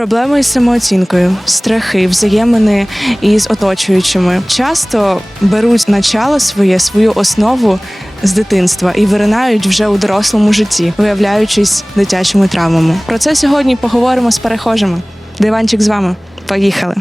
Проблеми із самооцінкою, страхи, взаємини із оточуючими часто беруть начало своє, свою основу з дитинства і виринають вже у дорослому житті, виявляючись дитячими травмами. Про це сьогодні поговоримо з перехожими. Диванчик з вами. Поїхали.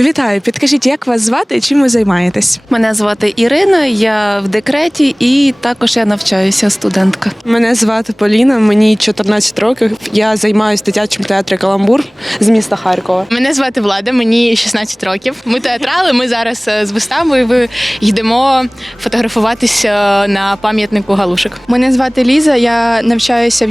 Вітаю, підкажіть, як вас звати і чим ви займаєтесь? Мене звати Ірина, я в декреті і також я навчаюся студентка. Мене звати Поліна, мені 14 років. Я займаюся дитячим театрі Каламбур з міста Харкова. Мене звати Влада, мені 16 років. Ми театрали. Ми зараз е, з виставою ви- йдемо фотографуватися на пам'ятнику галушек. Мене звати Ліза, я навчаюся в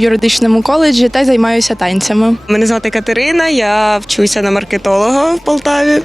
юридичному коледжі та займаюся танцями. Мене звати Катерина, я вчуся на маркетолога в Полтаві.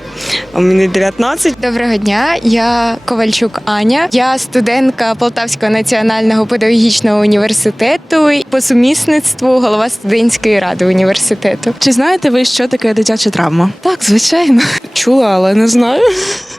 А Мені 19. Доброго дня, я Ковальчук Аня. Я студентка Полтавського національного педагогічного університету і по сумісництву голова студентської ради університету. Чи знаєте ви, що таке дитяча травма? Так, звичайно. Чула, але не знаю.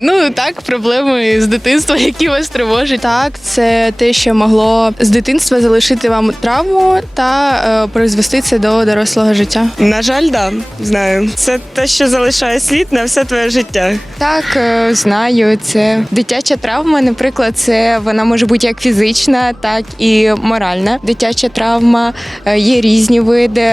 Ну так, проблеми з дитинства, які вас тривожать. Так, це те, що могло з дитинства залишити вам травму та е, призвести це до дорослого життя. На жаль, да, знаю. Це те, що залишає слід на все твоє життя. Так, е, знаю, це дитяча травма. Наприклад, це вона може бути як фізична, так і моральна. Дитяча травма е, є різні види,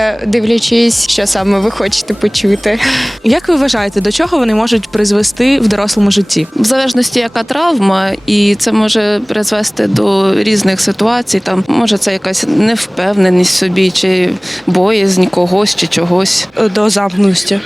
дивлячись, що саме ви хочете почути. Як ви вважаєте, до чого вони можуть призвести в дорослому житті? В залежності, яка травма, і це може призвести до різних ситуацій. Там може це якась невпевненість в собі, чи боязнь когось чи чогось. До замкнутості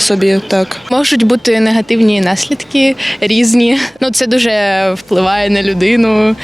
в собі так. Можуть бути негативні наслідки різні. Ну це дуже впливає на людину.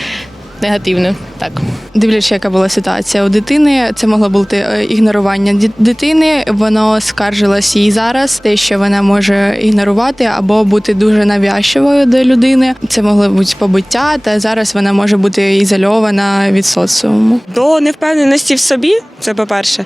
Негативно, так. Дивлячись, яка була ситуація у дитини, це могло бути е, ігнорування дитини. Воно скаржилось їй зараз, те, що вона може ігнорувати або бути дуже навязчивою до людини. Це могло бути побиття, та зараз вона може бути ізольована від соціуму. До невпевненості в собі, це по-перше.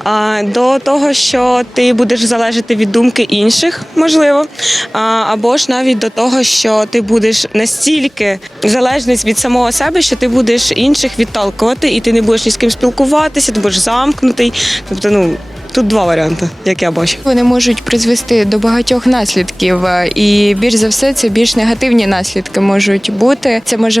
А до того, що ти будеш залежати від думки інших, можливо. А, або ж навіть до того, що ти будеш настільки залежний від самого себе, що ти будеш інших відталкувати, і ти не будеш ні з ким спілкуватися, ти будеш замкнутий. Тобто, ну. Тут два варіанти, як я бачу. Вони можуть призвести до багатьох наслідків, е, і більш за все це більш негативні наслідки можуть бути. Це може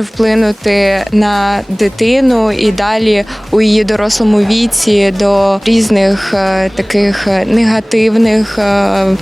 вплинути на дитину і далі у її дорослому віці до різних е, таких негативних е,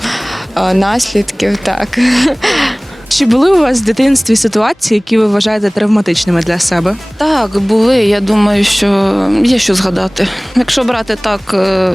наслідків. Так. Чи були у вас в дитинстві ситуації, які ви вважаєте травматичними для себе? Так, були. Я думаю, що є що згадати. Якщо брати так е,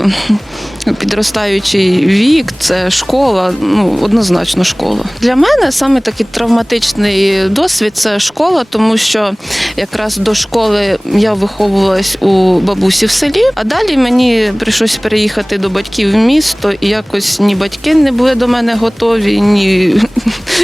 підростаючий вік, це школа, ну однозначно школа. Для мене саме такий травматичний досвід це школа, тому що якраз до школи я виховувалась у бабусі в селі, а далі мені прийшлось переїхати до батьків в місто, і якось ні батьки не були до мене готові, ні,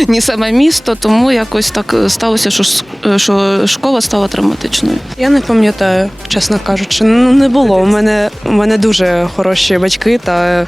ні саме місто. Тому якось так сталося, що, що школа стала травматичною. Я не пам'ятаю, чесно кажучи. Ну не було. У мене у мене дуже хороші батьки, та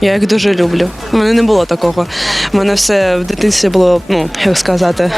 я їх дуже люблю. У мене не було такого. У мене все в дитинстві було, ну як сказати,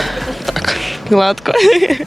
так, гладко.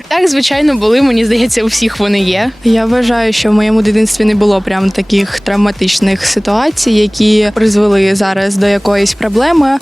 Так, звичайно, були. Мені здається, у всіх вони є. Я вважаю, що в моєму дитинстві не було прям таких травматичних ситуацій, які призвели зараз до якоїсь проблеми.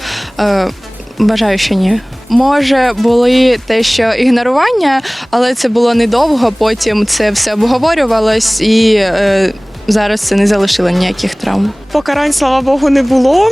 Бажаю, що ні. Може, були те, що ігнорування, але це було недовго. Потім це все обговорювалось, і е, зараз це не залишило ніяких травм. Покарань, слава Богу, не було.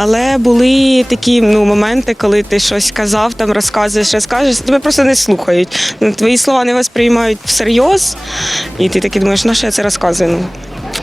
Але були такі ну, моменти, коли ти щось казав, там розказуєш, розкажеш, тебе просто не слухають. Ну, твої слова не восприймають всерйоз, і ти такий думаєш, на що я це розказую?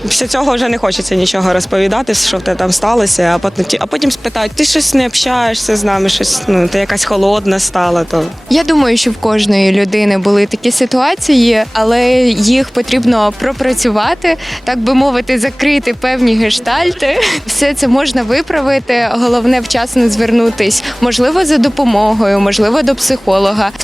Після цього вже не хочеться нічого розповідати, що в тебе там сталося, а потім, а потім спитають, ти щось не общаєшся з нами, щось, ну, ти якась холодна стала. То Я думаю, що в кожної людини були такі ситуації, але їх потрібно пропрацювати, так би мовити, закрити певні гештальти. Все це можна виправити. Головне вчасно звернутись, можливо, за допомогою, можливо, до психолога. В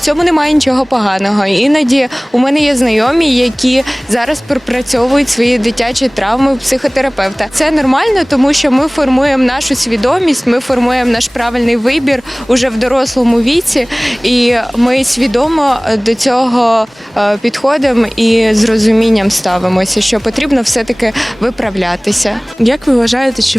цьому немає нічого поганого. Іноді у мене є знайомі, які зараз пропрацьовують свої дитячі дитячі травми у психотерапевта. Це нормально, тому що ми формуємо нашу свідомість, ми формуємо наш правильний вибір уже в дорослому віці, і ми свідомо до цього е, підходимо і з розумінням ставимося, що потрібно все-таки виправлятися. Як ви вважаєте, чи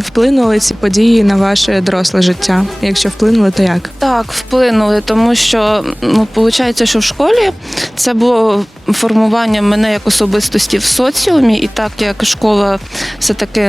вплинули ці події на ваше доросле життя? Якщо вплинули, то як? Так, вплинули, тому що ну виходить, що в школі це було формування мене як особистості в соціумі, і так як школа все таки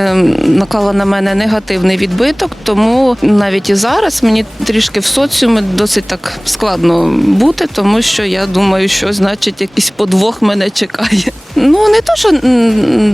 наклала на мене негативний відбиток, тому навіть і зараз мені трішки в соціумі досить так складно бути, тому що я думаю, що значить якийсь подвох мене чекає. Ну не то, що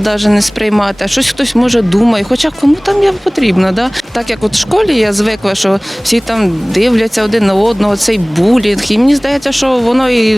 навіть не сприймати, а щось хтось може думає, хоча кому там я потрібна, да? Так як от в школі я звикла, що всі там дивляться один на одного, цей булінг, і мені здається, що воно і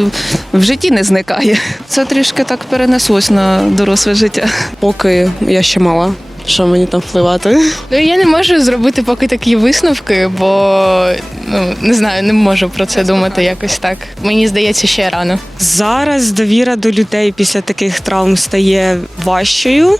в житті не зникає. Це трішки так перенеслось на доросле життя. поки я ще мала. Що мені там впливати? Ну я не можу зробити поки такі висновки, бо ну не знаю, не можу про це думати якось так. Мені здається, ще рано. Зараз довіра до людей після таких травм стає важчою.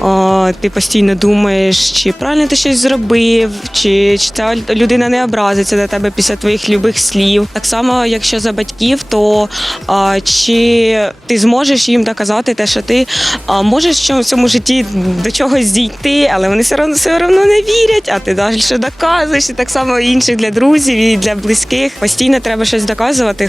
О, ти постійно думаєш, чи правильно ти щось зробив, чи, чи ця людина не образиться до тебе після твоїх любих слів. Так само, якщо за батьків, то а, чи ти зможеш їм доказати те, що ти а, можеш в цьому- житті до чогось дійти, але вони все одно все одно не вірять, а ти далі доказуєш. І так само інших для друзів і для близьких. Постійно треба щось доказувати,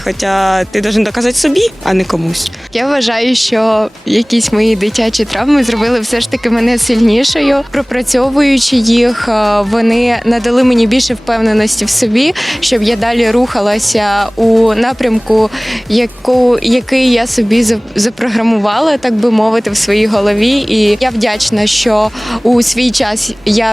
хоча ти должен доказати собі, а не комусь. Я вважаю, що якісь мої дитячі травми зробили все ж таки мене сильнішою. Пропрацьовуючи їх, е, вони надали мені більше впевненості в собі, щоб я далі рухалася у напрямку, яку який я собі за- запрограмувала, так би мовити, в своїй голові. І я вдячна, що у свій час я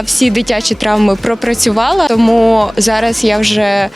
всі дитячі травми пропрацювала, тому зараз я вже е,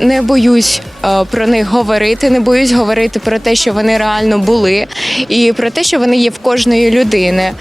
не боюсь е, про них говорити, не боюсь говорити про те, що вони реально були, і про те, що вони є в кожної людини. Е,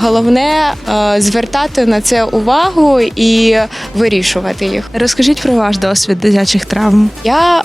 Головне звертати на це увагу і вирішувати їх. Розкажіть про ваш досвід дитячих травм. Я е,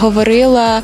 говорила е,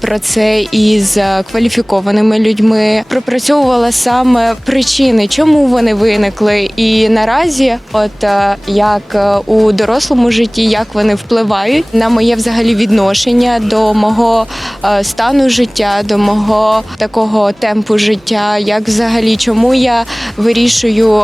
про це із кваліфікованими людьми, пропрацьовувала саме причини, чому вони виникли. І наразі, от е, як е, у дорослому житті, як вони впливають на моє взагалі відношення до мого е, стану життя, до мого такого темпу життя, як взагалі чому я вирішую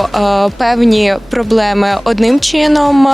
певні проблеми одним чином,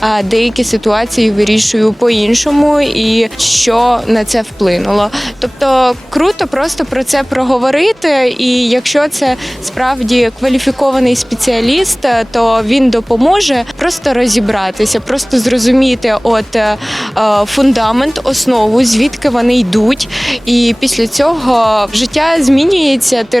а деякі ситуації вирішую по-іншому, і що на це вплинуло. Тобто круто просто про це проговорити. І якщо це справді кваліфікований спеціаліст, е, то він допоможе просто розібратися, просто зрозуміти от е, е, фундамент, основу, звідки вони йдуть. І після цього життя змінюється. Ти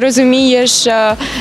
розумієш,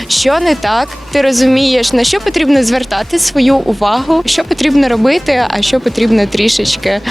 що не так, ти розумієш, на що потрібно звертати свою увагу, що потрібно робити, а що потрібно трішечки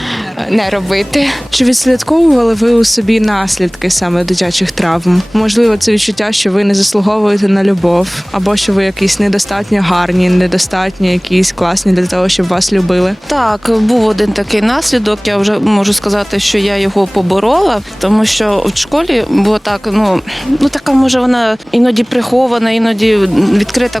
не робити. Чи відслідковували ви у собі наслідки саме дитячих травм? Можливо, це відчуття, що ви не заслуговуєте на любов, або що ви якісь недостатньо гарні, недостатньо якісь класні для того, щоб вас любили. Так, був один такий наслідок. Я вже можу сказати, що я його поборола, тому що в школі було так, ну ну така може вона іноді прихована, іноді відкрита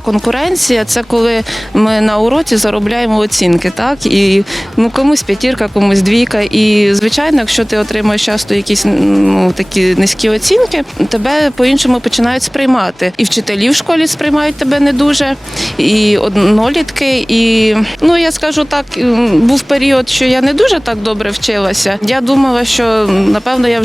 конкуренція. Це коли ми на уроці заробляємо оцінки, так і ну комусь п'ятірка, комусь двійка. І звичайно, якщо ти отримуєш часто якісь ну такі низькі оцінки, тебе по-іншому починають сприймати. І вчителі в школі сприймають тебе не дуже, і однолітки. І ну я скажу так, був період, що я не дуже так добре вчилася. Я думала, що напевно я в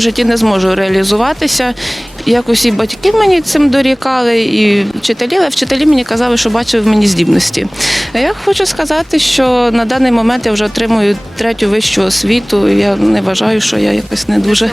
житті не зможу реалізуватися. Як усі батьки мені цим дорікали, і вчителі, але вчителі мені казали, що бачили в мені здібності. А я хочу сказати, що на даний момент я вже отримую третю вищу освіту. Я не вважаю, що я якось не дуже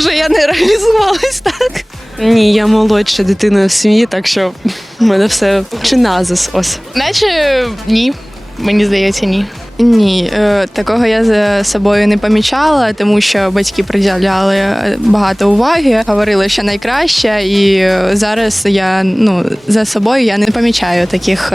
що я не реалізувалась так. Ні, я молодша дитина в сім'ї, так що в мене все чи назис. Ось. Наче ні. Мені здається, ні. Ні, е, такого я за собою не помічала, тому що батьки приділяли е, багато уваги, говорили, що найкраще, і е, зараз я ну за собою я не помічаю таких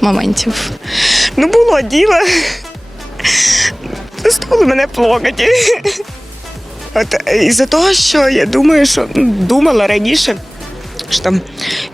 моментів. Ну, було діло. Заставили мене плакати. От із-за того, що я думаю, що ну, думала раніше, що там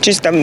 щось там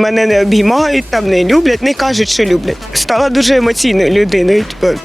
мене не обіймають, там не люблять, не кажуть, що люблять. Стала дуже емоційною людиною. Типу,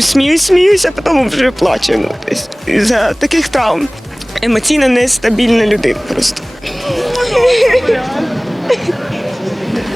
сміюсь, сміюся, а потім вже плачу. Ну, тобто, за таких травм. Емоційно нестабільна людина просто.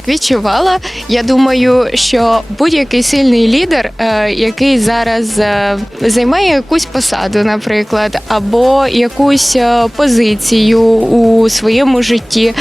Відчувала. Я думаю, що будь-який сильний лідер, е, який зараз е, займає якусь посаду, наприклад, або якусь е, позицію у своєму житті,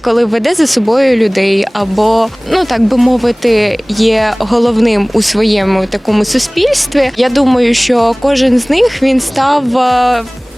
коли веде за собою людей, або ну так би мовити, є головним у своєму такому суспільстві. Я думаю, що кожен з них він став.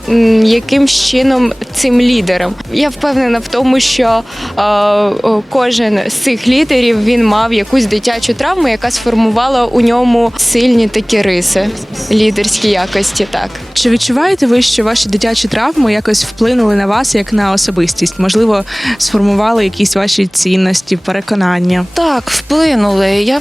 М, якимсь чином цим лідером. Я впевнена в тому, що е, кожен з цих лідерів він мав якусь дитячу травму, яка сформувала у ньому сильні такі риси, лідерські якості. Так. Чи відчуваєте ви, що ваші дитячі травми якось вплинули на вас як на особистість? Можливо, сформували якісь ваші цінності, переконання? Так, вплинули. Я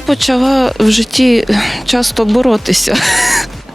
почала в житті часто боротися.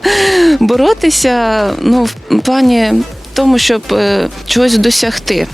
боротися, ну, в плані тому, щоб е, чогось досягти.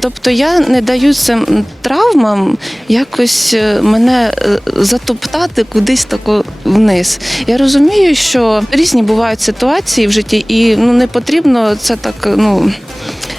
Тобто я не даю цим травмам якось е, мене е, затоптати кудись тако вниз. Я розумію, що різні бувають ситуації в житті, і ну не потрібно це так ну.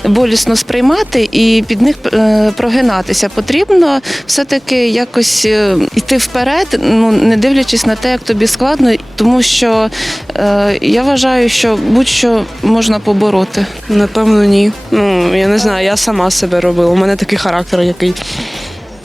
Болісно сприймати і під них е, прогинатися. Потрібно все-таки якось е, йти вперед, ну не дивлячись на те, як тобі складно, тому що е, я вважаю, що будь-що можна побороти. Напевно, ні. Ну, я не знаю, я сама себе робила. У мене такий характер, який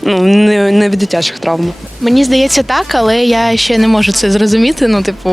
ну, не, не від дитячих травм. Мені здається так, але я ще не можу це зрозуміти. Ну, типу,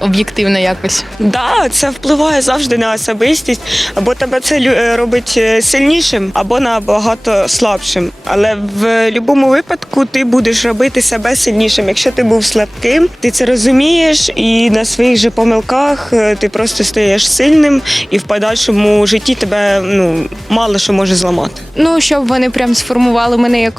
об'єктивно якось. Да, це впливає завжди на особистість, або тебе це лю- е, робить е, сильнішим, або набагато слабшим. Але в будь-якому випадку ти будеш робити себе сильнішим. Якщо ти був слабким, ти це розумієш, і на своїх же помилках е, ти просто стаєш сильним, і в подальшому житті тебе ну мало що може зламати. Ну, щоб вони прям сформували мене як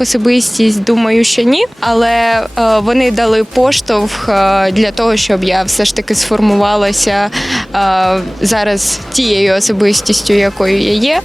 особистість, думаю, що ні. Але е, вони дали поштовх е, для того, щоб я все ж таки сформувалася е, зараз тією особистістю, якою я є,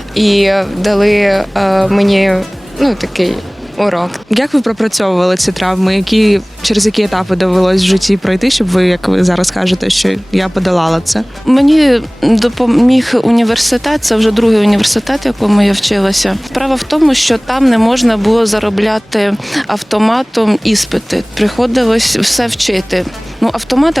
і дали мені ну такий урок. Як ви пропрацьовували ці травми? Які через які етапи довелось в житті пройти, щоб ви, як ви зараз кажете, що я подолала це? Мені допоміг університет, це вже другий університет, в якому я вчилася. Справа в тому, що там не можна було заробляти автоматом іспити. Приходилось все вчити. Ну, автомати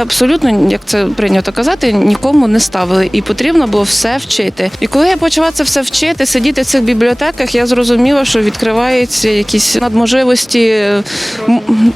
абсолютно, як це прийнято казати, нікому не ставили, і потрібно було все вчити. І коли я почала це все вчити, сидіти в цих бібліотеках, я зрозуміла, що відкриваються якісь надможливості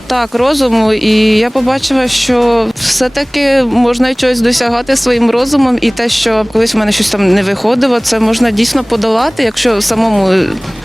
так розуму. І я побачила, що все-таки можна чогось досягати своїм розумом, і те, що колись в мене щось там не виходило, це можна дійсно подолати, якщо самому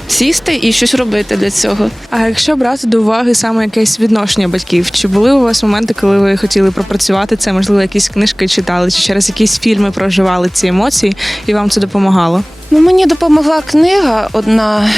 сісти і щось робити для цього. А якщо брати до уваги саме якесь відношення батьків, чи були у вас моменти, коли ви хотіли пропрацювати це? Можливо, якісь книжки читали, чи через якісь фільми проживали ці емоції, і вам це допомагало? Ну, мені допомогла книга одна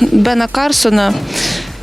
Бена Карсона.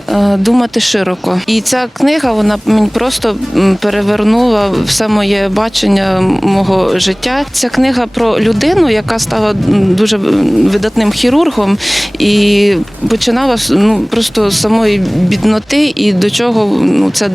Е, Думати широко, і ця книга вона мені просто перевернула все моє бачення мого життя. Ця книга про людину, яка стала дуже видатним хірургом, і починала ну просто з самої бідноти, і до чого ну ця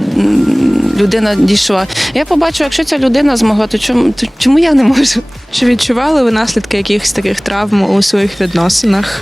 людина дійшла. Я побачила, якщо ця людина змогла, то чому то чому я не можу? Чи відчували ви наслідки якихось таких травм у своїх відносинах,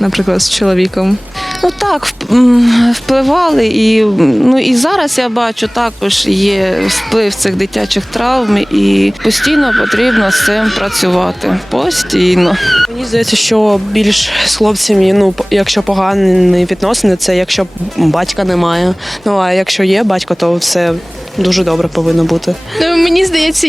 наприклад, з чоловіком? Ну так, вп- впливали, і ну і зараз я бачу також є вплив цих дитячих травм, і постійно потрібно з цим працювати. Постійно. Мені здається, що більш з хлопцями, ну, якщо погані відносини, це якщо батька немає. Ну а якщо є батько, то все дуже добре повинно бути. Ну, мені здається,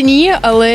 ні, але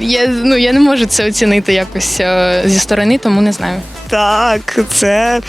я, ну, я не можу це оцінити якось е, зі сторони, тому не знаю. Так, це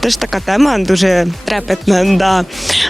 теж така тема дуже трепетна. Да.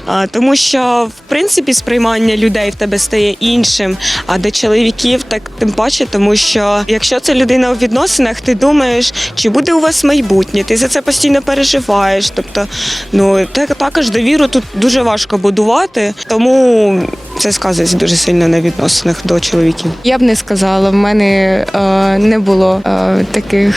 А, тому що, в принципі, сприймання людей в тебе стає іншим, а до чоловіків так тим паче, тому що якщо це людина у відносинах, ти думаєш, чи буде у вас майбутнє, ти за це постійно переживаєш. Тобто, ну так, також довіру тут дуже важко будувати, тому це сказується дуже сильно на відносинах до чоловіків. Я б не сказала, в мене е, не було е, таких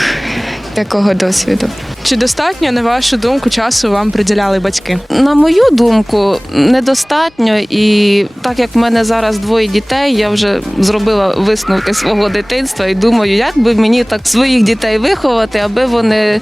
такого досвіду. Чи достатньо, на вашу думку, часу вам приділяли батьки? На мою думку, недостатньо, і так як в мене зараз двоє дітей, я вже зробила висновки свого дитинства і думаю, як би мені так своїх дітей виховати, аби вони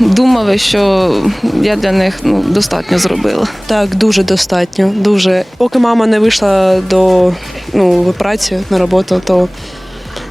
думали, що я для них ну, достатньо зробила. Так, дуже достатньо. Дуже. Поки мама не вийшла до ну, праці на роботу, то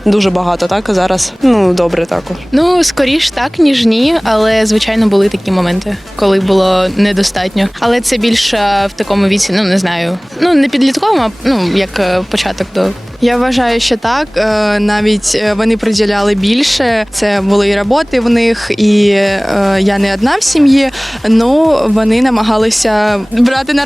дуже багато, так? Зараз ну добре також. Ну, скоріш так, ніж ні, але звичайно були такі моменти, коли було недостатньо. Але це більше в такому віці, ну не знаю. Ну не підлітковому, а ну як е, початок до Я вважаю, що так. Е, Навіть е, вони приділяли більше. Це були і роботи в них, і е, я не одна в сім'ї. Ну вони намагалися брати на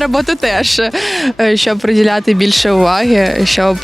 роботу теж, щоб приділяти більше уваги, щоб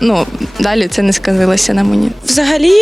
ну далі це не сказилося на мені. Взагалі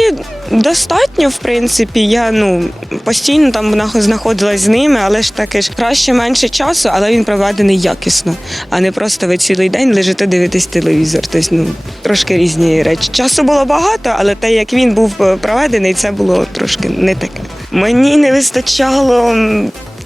достатньо, в принципі. Я ну постійно там нах- знаходилась з ними, але ж таки ж краще менше часу, але він проведений якісно, а не просто ви цілий день лежите дивитесь телевізор. Тобто, ну трошки різні речі. Часу було багато, але те, як він був е, проведений, це було трошки не таке. Мені не вистачало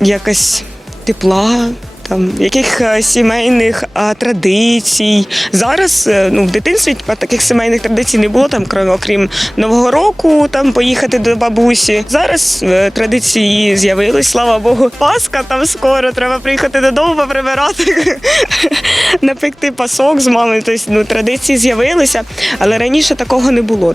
якось тепла. Там яких е, сімейних а, традицій зараз е, ну в дитинстві таких сімейних традицій не було там, крім окрім нового року, там поїхати до бабусі. Зараз е, традиції з'явились, слава Богу. Пасха там скоро треба приїхати додому, поприбирати, напекти пасок з мамою. Тобто ну, традиції з'явилися, але раніше такого не було.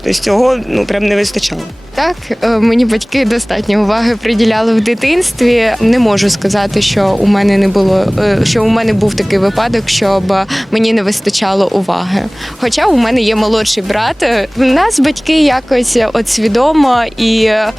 Тобто цього ну прям не вистачало. Так, мені батьки достатньо уваги приділяли в дитинстві. Не можу сказати, що у мене не було, що у мене був такий випадок, щоб е, мені не вистачало уваги. Хоча у мене є молодший брат. Е, В нас батьки якось от свідомо і е,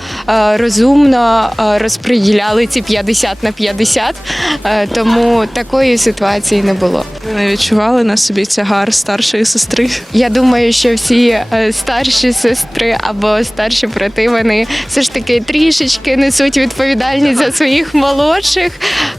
розумно е, розподіляли ці 50 на 50, е, тому такої ситуації не було. Ви не відчували на собі тягар старшої сестри? Я думаю, що всі е, старші сестри або старші брати вони все ж таки трішечки несуть відповідальність за своїх молодших,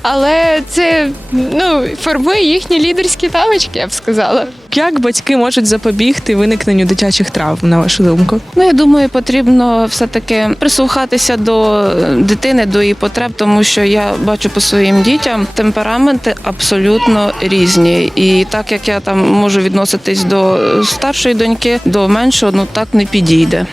але це ну формує їхні лідерські навички, я б сказала. Як батьки можуть запобігти виникненню дитячих травм, на вашу думку? Ну, я думаю, потрібно все-таки прислухатися до е, дитини, до її потреб, тому що я бачу по своїм дітям темпераменти абсолютно різні. І так як я там можу відноситись до старшої доньки, до меншого, ну так не підійде.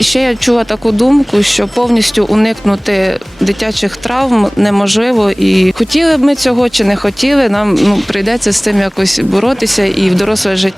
Ще я чула таку думку, що повністю уникнути дитячих травм неможливо. І хотіли б ми цього чи не хотіли, нам ну прийдеться з цим якось боротися і в доросле життя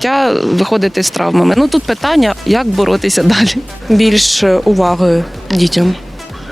виходити з травмами. Ну тут питання, як боротися далі. Більш е, уваги дітям.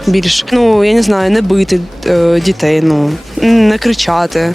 Більш, ну я не знаю, не бити е, дітей, ну не кричати.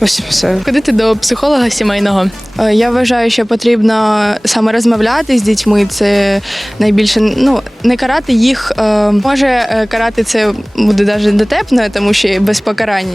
Ось все. ходити до психолога сімейного. Е, Я вважаю, що потрібно саме розмовляти з дітьми. Це найбільше ну не карати їх. е, Може карати це буде навіть дотепно, тому що без покарань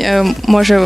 може.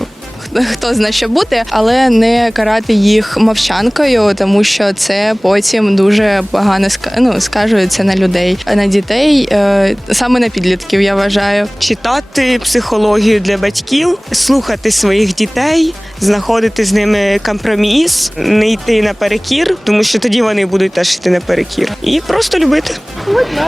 Хто- знає, зна що бути, але не карати їх мовчанкою, тому що це потім дуже погано ну, скажується на людей, на дітей, е, саме на підлітків. Я вважаю. читати психологію для батьків, слухати своїх дітей, знаходити з ними компроміс, не йти наперекір, тому що тоді вони будуть теж йти наперекір. І просто любити.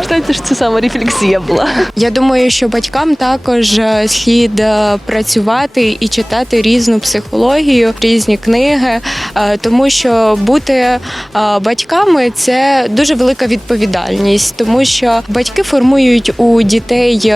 Знаєте, що це саме рефлексія була. Я думаю, що батькам також е, слід е, працювати і читати різну психологію, різні книги, е, тому що бути батьками це дуже велика відповідальність, тому що батьки формують у дітей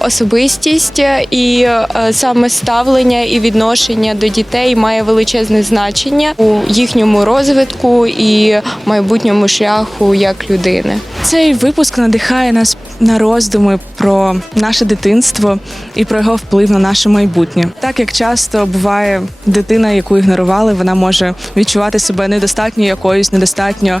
особистість і саме ставлення і відношення до дітей має величезне значення у їхньому розвитку і майбутньому шляху як людини. Цей випуск надихає нас на роздуми про наше дитинство і про його вплив на наше майбутнє. Так як часто буває дитина, яку ігнорували, вона може відчувати себе недостатньо якоюсь, недостатньо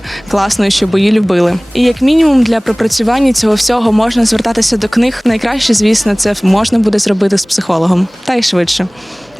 класною, щоб її любили. І як мінімум для пропрацювання цього всього можна звертатися до книг. Найкраще, звісно, це можна буде зробити з психологом, та й швидше.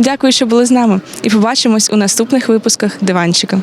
Дякую, що були з нами, і побачимось у наступних випусках диванчика.